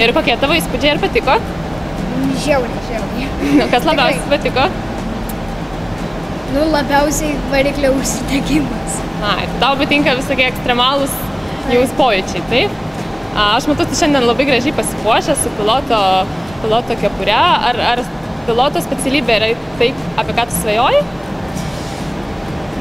Ir kokie tavo įspūdžiai ar patiko? Žiauriai, žiauriai. Nu, Kas labiausiai patiko? Nu, labiausiai variklio užsidegimas. Na, tau patinka visokie ekstremalūs jaus pojūčiai, taip? Aš matau, tu šiandien labai gražiai pasipuošęs su piloto, piloto kepure. Ar, ar piloto specialybė yra tai, apie ką tu svajoji?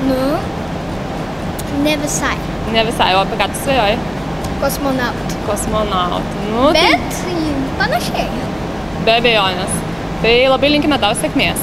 Nu, ne visai. Ne visai, o apie ką tu svajoji? Kosmonaut. Kosmonautų. Nu, tai Bet panašiai. be abejonės. Tai labai linkime tau sėkmės.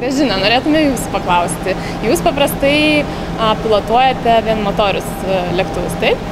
Gražina, norėtume jūsų paklausti. Jūs paprastai pilotuojate vienmotorius a, lėktuvus, taip?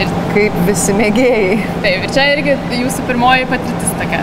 Ir, Kaip visi mėgėjai. taip, ir čia irgi jūsų pirmoji patirtis tokia.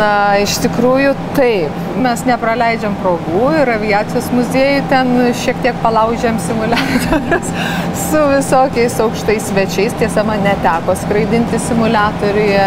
Na, iš tikrųjų taip. Mes nepraleidžiam progų ir aviacijos muziejui ten šiek tiek palaužėm simulatorius su visokiais aukštais svečiais. Tiesa, man neteko skraidinti simulatoriuje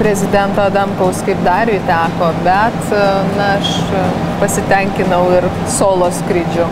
prezidento Adamkaus kaip dariui teko, bet na, aš pasitenkinau ir solo skrydžiu.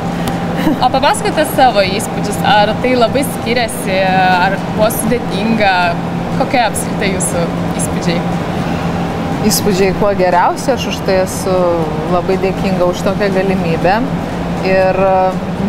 O papasakokite savo įspūdžius, ar tai labai skiriasi, ar buvo sudėtinga, kokie apskritai jūsų įspūdžiai? įspūdžiai kuo geriausi, aš už tai esu labai dėkinga už tokią galimybę. Ir e,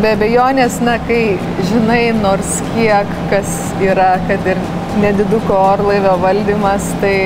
be abejonės, na, kai žinai nors kiek, kas yra, kad ir nediduko orlaivio valdymas, tai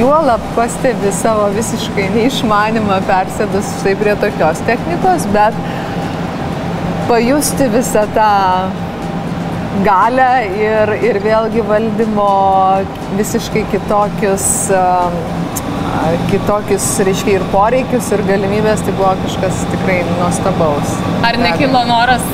juolap pastebi savo visiškai neišmanimą persėdus štai prie tokios technikos, bet pajusti visą tą galę ir, ir vėlgi valdymo visiškai kitokius, um, kitokius, reiškia, ir poreikius, ir galimybės, tai buvo kažkas tikrai nuostabaus. Ar nekilo noras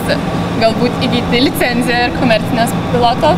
galbūt įgyti licenciją ir komercinės piloto?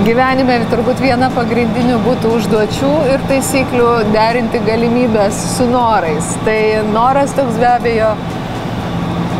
Gyvenime turbūt viena pagrindinių būtų užduočių ir taisyklių derinti galimybės su norais. Tai noras toks be abejo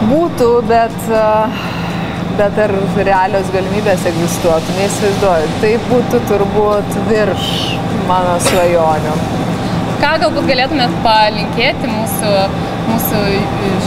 būtų, bet, uh, bet ar realios galimybės egzistuotų, neįsivaizduoju. Tai būtų turbūt virš mano svajonių. Ką galbūt galėtumėt palinkėti mūsų, mūsų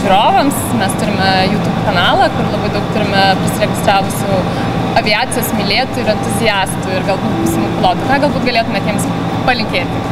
žiūrovams? Mes turime YouTube kanalą, kur labai daug turime prisiregistravusių aviacijos mylėtojų ir entuziastų ir galbūt būsimų pilotų. Ką galbūt galėtumėt jiems palinkėti?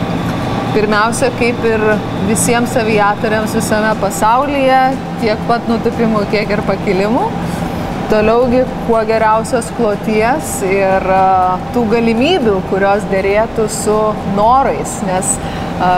Pirmiausia, kaip ir visiems aviatoriams visame pasaulyje, tiek pat nutupimų, kiek ir pakilimų. Toliaugi kuo geriausios kloties ir a, tų galimybių, kurios dėrėtų su norais, nes a,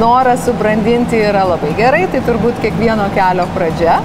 noras subrandinti yra labai gerai, tai turbūt kiekvieno kelio pradžia,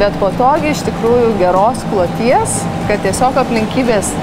bet po togi iš tikrųjų geros kloties, kad tiesiog aplinkybės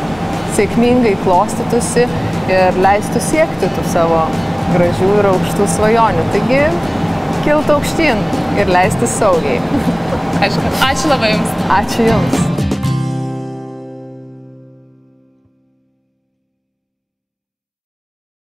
sėkmingai klostytųsi ir leistų siekti tų savo gražių ir aukštų svajonių. Taigi kilti aukštyn ir leisti saugiai. Aišku. Ačiū labai Jums. Ačiū Jums.